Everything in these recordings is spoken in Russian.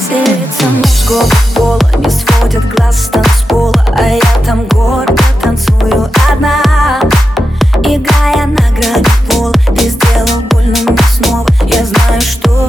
Сердце мужского пола Не сводят глаз с танцпола А я там гордо танцую одна Играя на грани пола Ты сделал больно мне снова Я знаю, что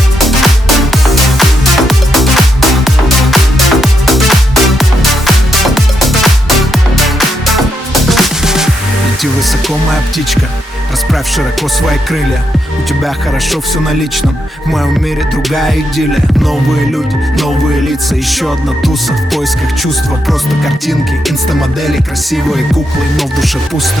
Лети высоко, моя птичка Расправь широко свои крылья. У тебя хорошо все на личном В моем мире другая идиллия. Новые люди, новые лица Еще одна туса. В поисках чувства Просто картинки, инстамодели Красивые куклы, но в душе пусто.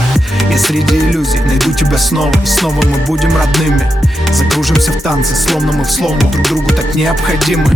Я среди иллюзий найду тебя снова И снова мы будем родными Закружимся в танце, словно мы в слому. Друг другу так необходимы.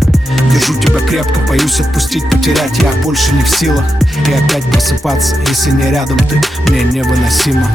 Держу тебя крепко, боюсь отпустить, потерять. Я больше не в силах. И опять просыпаться Если не рядом ты, мне невыносимо